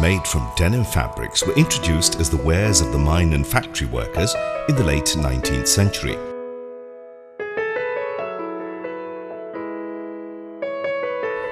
Made from denim fabrics were introduced as the wares of the mine and factory workers in the late 19th century.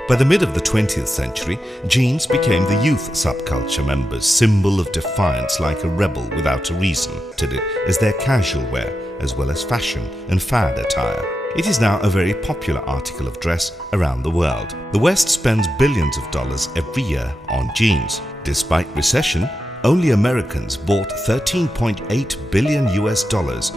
By the mid of the 20th century, jeans became the youth subculture members' symbol of defiance like a rebel without a reason, to it as their casual wear as well as fashion and fad attire. It is now a very popular article of dress around the world. The West spends billions of dollars every year on jeans. Despite recession, only Americans bought 13.8 billion US dollars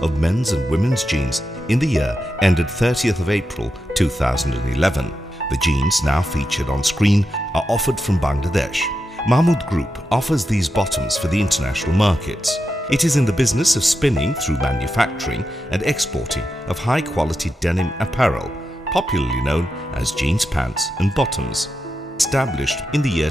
of men's and women's jeans in the year ended 30th of April 2011. The jeans now featured on screen are offered from Bangladesh. Mahmud Group offers these bottoms for the international markets. It is in the business of spinning through manufacturing and exporting of high quality denim apparel, popularly known as jeans pants and bottoms. Established in the year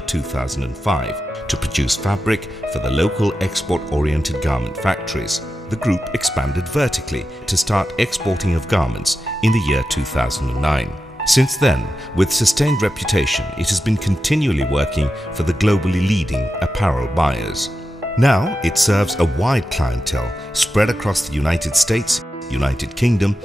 2005 to produce fabric for the local export oriented garment factories, the group expanded vertically to start exporting of garments in the year 2009. Since then, with sustained reputation, it has been continually working for the globally leading apparel buyers. Now it serves a wide clientele spread across the United States, United Kingdom,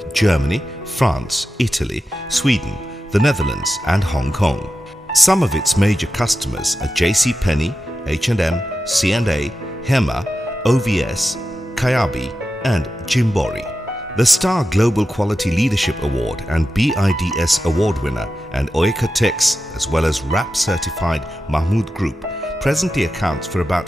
Germany, France, Italy, Sweden, the Netherlands and Hong Kong. Some of its major customers are JC Penney, H&M, C&A, Hema, OVS, Kiabi and Gymboree. The Star Global Quality Leadership Award and BIDS Award winner and Oeko-Tex as well as RAP certified Mahmud Group presently accounts for about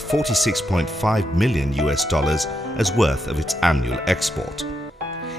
46.5 million US dollars as worth of its annual export.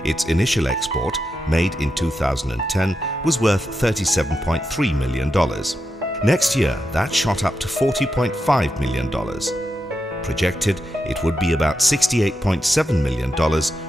Its initial export, made in 2010, was worth $37.3 million. Next year, that shot up to $40.5 million. Projected, it would be about $68.7 million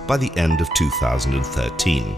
by the end of 2013.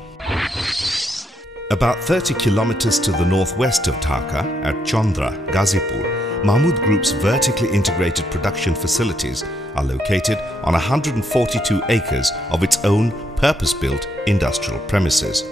About 30 kilometers to the northwest of Dhaka at Chandra, Gazipur, Mahmud Group's vertically integrated production facilities are located on 142 acres of its own purpose-built industrial premises.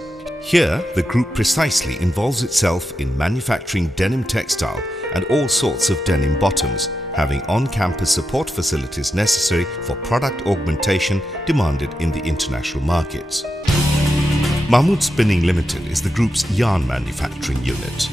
Here, the group precisely involves itself in manufacturing denim textile and all sorts of denim bottoms, having on-campus support facilities necessary for product augmentation demanded in the international markets. Mahmud Spinning Limited is the group's yarn manufacturing unit.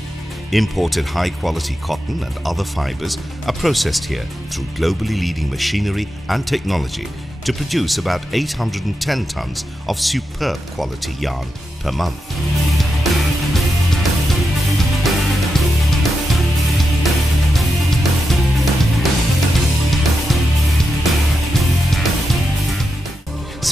Imported high-quality cotton and other fibers are processed here through globally leading machinery and technology to produce about 810 tons of superb quality yarn per month.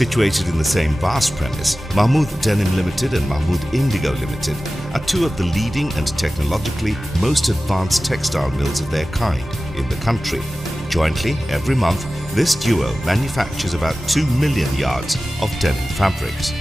Situated in the same vast premise, Mahmud Denim Limited and Mahmud Indigo Limited are two of the leading and technologically most advanced textile mills of their kind in the country. Jointly, every month, this duo manufactures about 2 million yards of denim fabrics.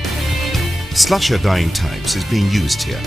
Slasher dyeing types is being used here.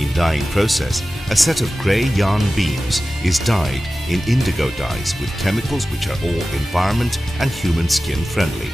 In dyeing process, a set of grey yarn beams is dyed in indigo dyes with chemicals which are all environment and human skin friendly.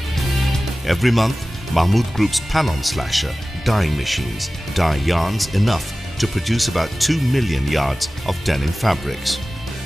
Every month, Mahmud Group's Panon Slasher dyeing machines dye yarns enough to produce about 2 million yards of denim fabrics.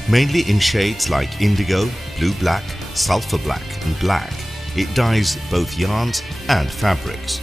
Mainly in shades like indigo, blue-black, sulfur-black and black, it dyes both yarns and fabrics.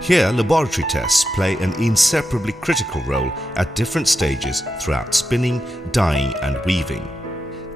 Here, laboratory tests play an inseparably critical role at different stages throughout spinning, dyeing and weaving.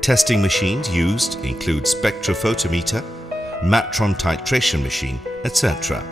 Testing machines used include spectrophotometer, Matron titration machine, etc.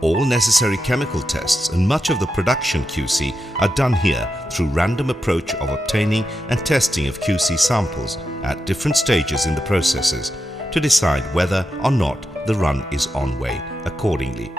All necessary chemical tests and much of the production QC are done here through random approach of obtaining and testing of QC samples at different stages in the processes to decide whether or not the run is on way accordingly.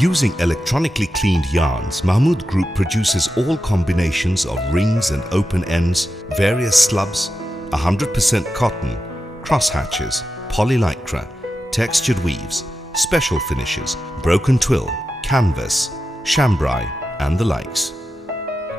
Using electronically cleaned yarns, Mahmud Group produces all combinations of rings and open ends, various slubs, 100% cotton, crosshatches, polylycra, textured weaves, special finishes, broken twill, canvas, chambray and the likes.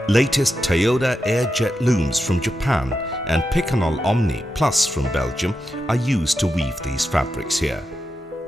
Latest Toyota Airjet looms from Japan and Picanol Omni Plus from Belgium are used to weave these fabrics here.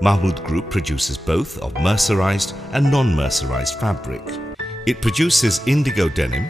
Mahmud Group produces both of mercerized and non-mercerized fabric. It produces indigo denim,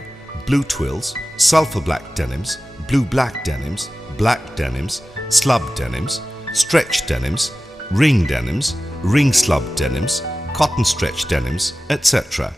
blue twills, sulfur black denims, blue black denims, black denims, slub denims, stretch denims, ring denims, ring slub denims, cotton stretch denims, etc.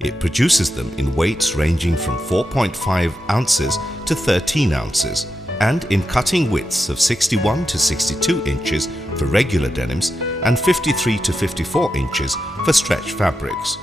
It produces them in weights ranging from 4.5 ounces to 13 ounces and in cutting widths of 61 to 62 inches for regular denims and 53 to 54 inches for stretch fabrics.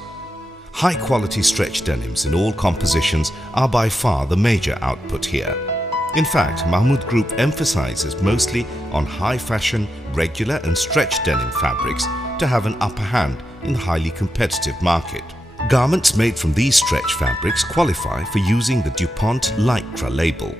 High quality stretch denims in all compositions are by far the major output here. In fact, Mahmud Group emphasizes mostly on high fashion, regular and stretch denim fabrics to have an upper hand in the highly competitive market. Garments made from these stretch fabrics qualify for using the DuPont Lycra label.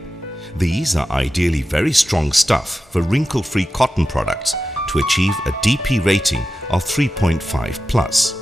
These are ideally very strong stuff for wrinkle-free cotton products to achieve a DP rating of 3.5 plus.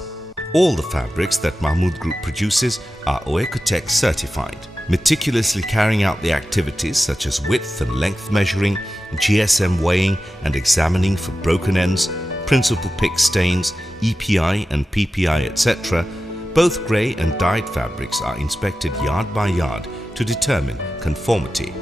All the fabrics that Mahmud Group produces are Oeko-Tex certified, meticulously carrying out the activities such as width and length measuring, GSM weighing and examining for broken ends, principal pick stains, EPI and PPI etc. Both grey and dyed fabrics are inspected yard by yard to determine conformity.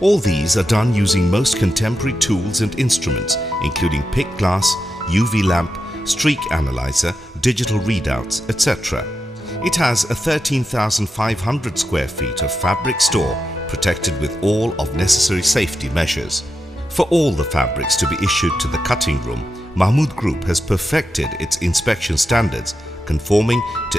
All these are done using most contemporary tools and instruments including pick glass, UV lamp, streak analyzer, digital readouts, etc. It has a 13,500 square feet of fabric store protected with all of necessary safety measures. For all the fabrics to be issued to the cutting room, Mahmud Group has perfected its inspection standards conforming to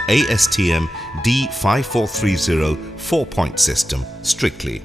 ASTM D5430 4-point system strictly.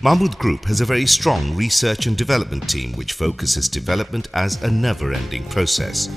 Mahmud Group has a very strong research and development team which focuses development as a never-ending process.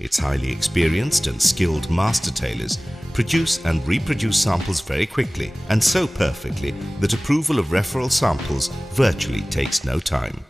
Its highly experienced and skilled master tailors produce and reproduce samples very quickly and so perfectly that approval of referral samples virtually takes no time.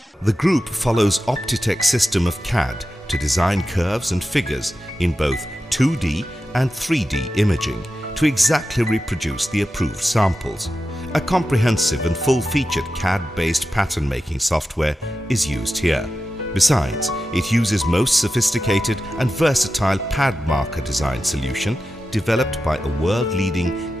The group follows Optitex system of CAD to design curves and figures in both 2D and 3D imaging to exactly reproduce the approved samples. A comprehensive and full-featured CAD-based pattern making software is used here. Besides, it uses most sophisticated and versatile pad marker design solution developed by a world-leading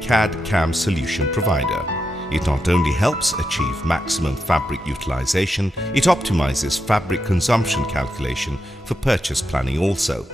CAD-CAM solution provider. It not only helps achieve maximum fabric utilization, it optimizes fabric consumption calculation for purchase planning also.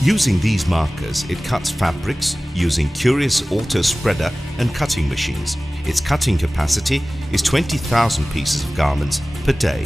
Using these markers, it cuts fabrics using Curious Auto Spreader and cutting machines. Its cutting capacity is 20,000 pieces of garments per day.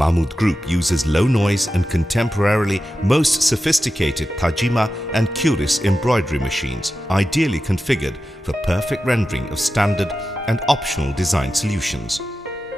Mahmud Group uses low noise and contemporarily most sophisticated Tajima and Curis embroidery machines, ideally configured for perfect rendering of standard and optional design solutions.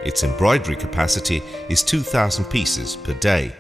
Its embroidery capacity is 2,000 pieces per day.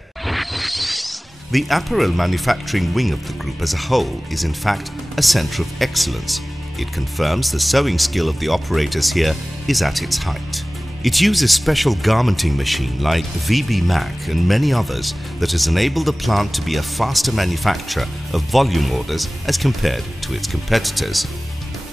The apparel manufacturing wing of the group as a whole is in fact a centre of excellence. It confirms the sewing skill of the operators here is at its height. It uses special garmenting machine like VB Mac and many others that has enabled the plant to be a faster manufacturer of volume orders as compared to its competitors.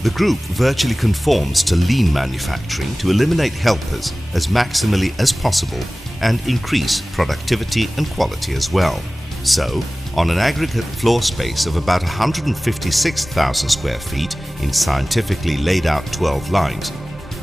The group virtually conforms to lean manufacturing to eliminate helpers as maximally as possible and increase productivity and quality as well. So, on an aggregate floor space of about 156,000 square feet in scientifically laid out 12 lines,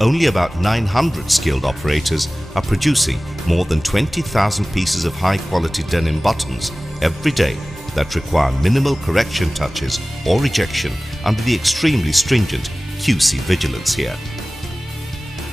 only about 900 skilled operators are producing more than 20,000 pieces of high quality denim bottoms every day that require minimal correction touches or rejection under the extremely stringent QC vigilance here.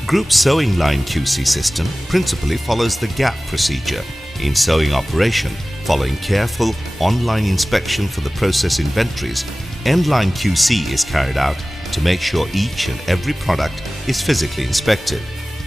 Group Sewing Line QC system principally follows the GAP procedure in sewing operation following careful online inspection for the process inventories, End-line QC is carried out to make sure each and every product is physically inspected.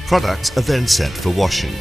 Products are then sent for washing.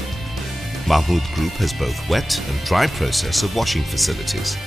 Mahmud Group has both wet and dry process of washing facilities.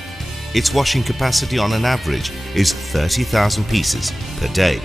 Its washing capacity on an average is 30,000 pieces per day.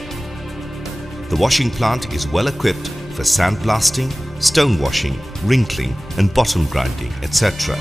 The washing plant is well equipped for sandblasting, stone washing, wrinkling and bottom grinding etc.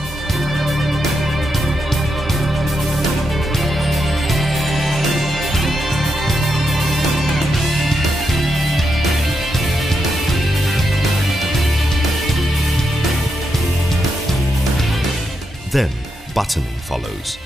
Then buttoning follows.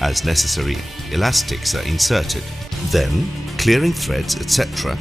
As necessary, elastics are inserted. Then, clearing threads, etc.,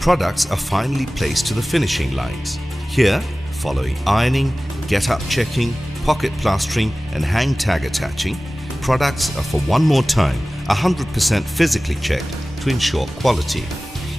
products are finally placed to the finishing lines. Here, following ironing, get-up checking, pocket plastering and hang tag attaching, products are for one more time 100% physically checked to ensure quality.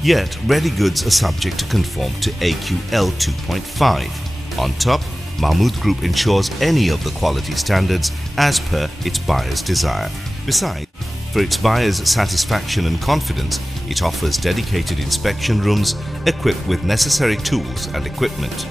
Yet, ready goods are subject to conform to AQL 2.5. On top, Mahmud Group ensures any of the quality standards as per its buyer's desire. Besides, for its buyers' satisfaction and confidence, it offers dedicated inspection rooms equipped with necessary tools and equipment.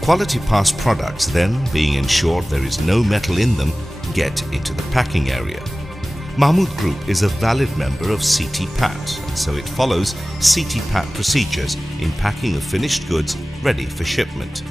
Quality pass products then, being ensured there is no metal in them, get into the packing area. Mahmud Group is a valid member of C-TPAT, so it follows C-TPAT procedures in packing of finished goods ready for shipment.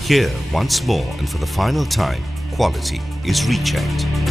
Here, once more and for the final time, quality is rechecked.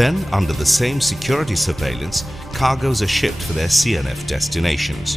Then, under the same security surveillance, cargoes are shipped for their CNF destinations.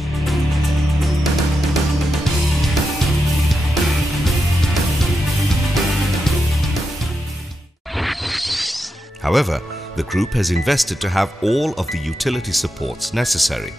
However, the group has invested to have all of the utility supports necessary.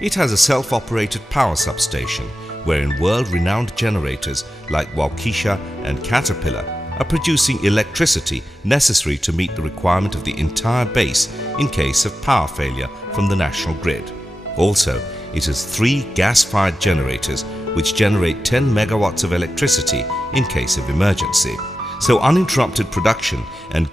It has a self-operated power substation wherein world-renowned generators like Waukesha and Caterpillar are producing electricity necessary to meet the requirement of the entire base in case of power failure from the national grid. Also, it has three gas-fired generators which generate 10 megawatts of electricity in case of emergency. So uninterrupted production and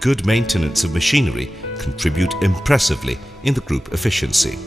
good maintenance of machinery contribute impressively in the group efficiency.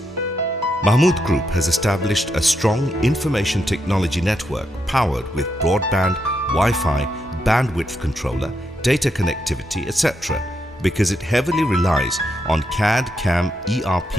Mahmud Group has established a strong information technology network powered with broadband, Wi-Fi bandwidth controller, data connectivity, etc. because it heavily relies on CAD, CAM, ERP,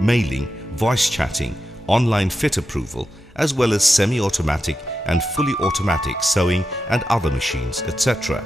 mailing, voice chatting, online fit approval, as well as semi-automatic and fully automatic sewing and other machines, etc.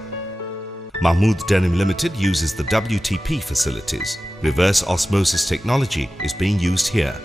Mahmud Denim Limited uses the WTP facilities. Reverse osmosis technology is being used here.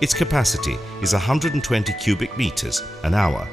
Its capacity is 120 cubic meters an hour.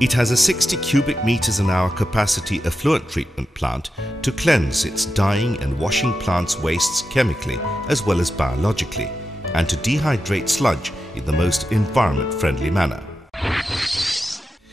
It has a 60 cubic meters an hour capacity effluent treatment plant to cleanse its dyeing and washing plants' wastes chemically as well as biologically and to dehydrate sludge in the most environment-friendly manner.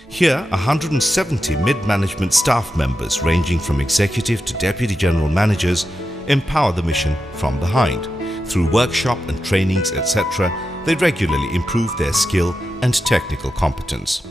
Here, 170 mid-management staff members ranging from executive to deputy general managers empower the mission from behind. Through workshop and trainings, etc., they regularly improve their skill and technical competence.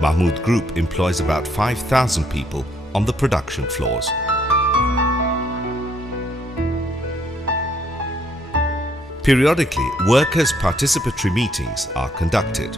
Mahmud Group employs about 5,000 people on the production floors. Periodically, workers' participatory meetings are conducted.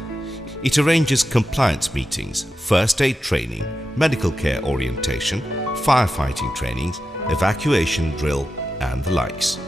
It arranges compliance meetings, first aid training, medical care orientation, firefighting trainings, evacuation drill and the likes.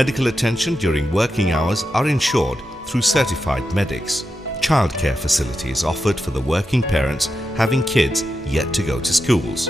Medical attention during working hours are ensured through certified medics. Childcare facilities offered for the working parents having kids yet to go to schools.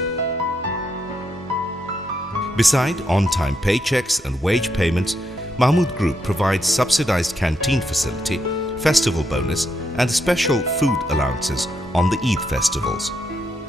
Beside on-time paychecks and wage payments, Mahmud Group provides subsidized canteen facility, festival bonus and special food allowances on the Eid festivals.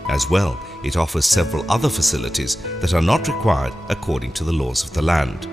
As well, it offers several other facilities that are not required according to the laws of the land.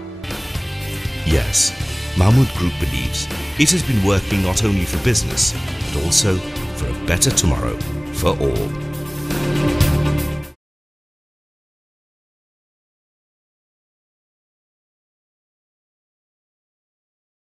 Yes, Mahmud Group believes it has been working not only for business, but also for a better tomorrow for all.